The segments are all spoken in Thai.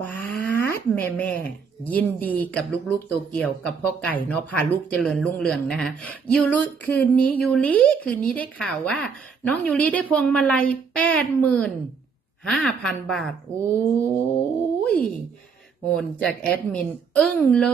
ป้าดแม่แม่ยินดีกับลูกๆโตเกียวกับพ่อไก่เนาะพาลูกเจริญรุ่งเรืองนะคะยูรุคืนนี้ยูริคืนนี้ได้ข่าวว่า น้องยูริได้พวงมาลัยแปดหมื่นห้าพันบาท โอ้ยโหนจากแอดมินอึ้งเล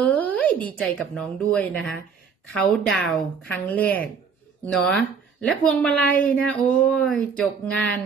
ย ดีใจกับน้องด้วยนะคะเขาดาวครั้งแรกเนาะและพวงมาลัยนะ โอ้ยจบงาน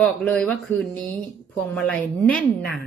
บอกเลยว่าคืนนี้พวงมาลัยแน่นหนา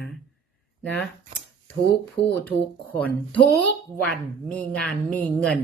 นะ ทุกผู้ทุกคน ทุกวันมีงานมีเงิน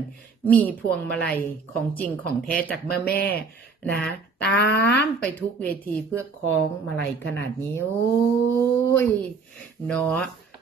มีพวงมาลัยของจริงของแท้จากแม่แม่นะตามไปทุกเวทีเพื่อคล้องมาลัยขนาดนี้ โอ้ยเนาะ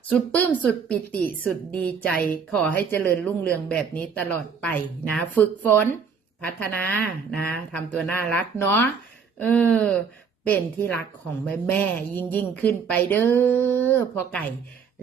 สุดปลื้มสุดปิติสุดดีใจ ขอให้เจริญรุ่งเรืองแบบนี้ตลอดไปนะ ฝึกฝนพัฒนานะทำตัวน่ารักเนาะเออ เป็นที่รักของแม่แม่ยิ่งยิ่งขึ้นไปเด้อพ่อไก่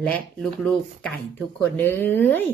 และลูกๆไก่ทุกคนเอ้ย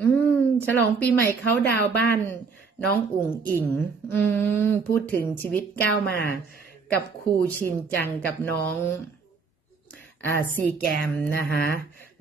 อืม ฉลองปีใหม่เขาดาวบ้าน น้องอุ๋งอิง อืม พูดถึงชีวิตก้าวมา กับครูชินจังกับน้องอ่าซีแกมนะคะ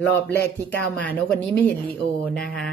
รอบแรกที่ก้าวมาเนอะวันนี้ไม่เห็นลีโอนะคะ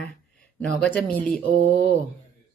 เนาะก็จะมีลีโอ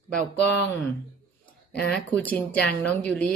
เบากล้องนะครูชินจังน้องยูริ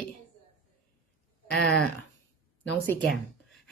น้องซีแกม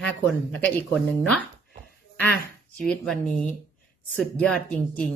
ห้าคนแล้วก็อีกคนหนึ่งเนาะอะชีวิตวันนี้สุดยอดจริง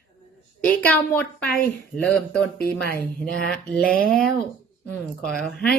ๆ ปีเก่าหมดไป เริ่มต้นปีใหม่นะฮะแล้ว อืมขอให้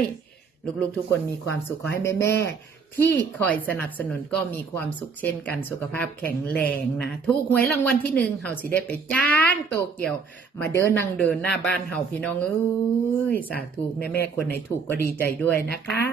ลูกๆ ทุกคนมีความสุขขอให้แม่ๆที่คอยสนับสนุนก็มีความสุขเช่นกันสุขภาพแข็งแรงนะถูกหวยรางวัลที่หนึ่งเฮาสิได้ไปจ้างโตเกียว มาเดินนั่งเดินหน้าบ้านเฮาพี่น้องเอ้ยสาธุแม่ๆคนไหนถูกก็ดีใจด้วยนะคะ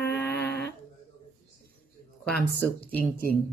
ความสุขจริง ๆ